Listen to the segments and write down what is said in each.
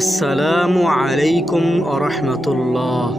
আসসালামু আলাইকুম আরহামতুল্লাহ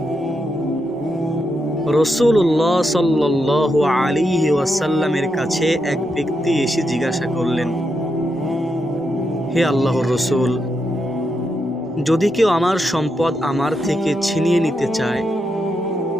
রসুল্লাহ সাল্লাহ আলিহি ওয়াসাল্লামের কাছে এক ব্যক্তি এসে জিজ্ঞাসা করলেন, হে আল্লাহর রসুল, যদি কেউ আমার সম্পদ আমার থেকে ছিনিয়ে নিতে চায়,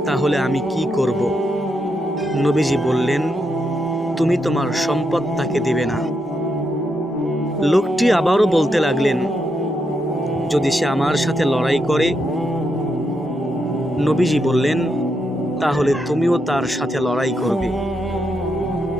তাহলে আমি কি করব? নবীজি বললেন, তুমি তোমার সম্পদ তাকে দেবে না। লোকটি আবারও বলতে লাগলেন যদি সে আমার সাথে লড়াই করে, নবীজি বললেন, তাহলে তুমিও তার সাথে লড়াই করবে।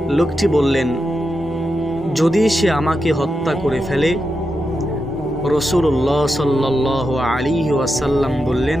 লোকটি বললেন, যদি সে আমাকে হত্যা করে ফেলে রসুল্লাহ সাল্লাহ আলী ওয়াসাল্লাম বললেন,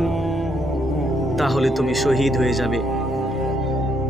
তাহলে তুমি শহীদ হয়ে যাবে।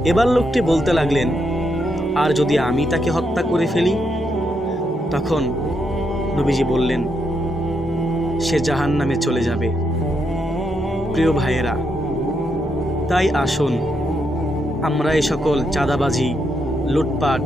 এবার লোকটি বলতে লাগলেন, আর যদি আমি তাকে হত্যা করে ফেলি? তখন নবীজি বললেন সে জাহান নামে চলে যাবে। প্রিয় ভাইয়েরা, তাই আসুন, আমরা এ সকল চাঁদাবাজি, লুটপাট,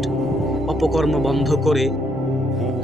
অপকর্ম বন্ধ করে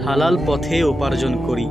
হালাল পথে উপার্জন করি।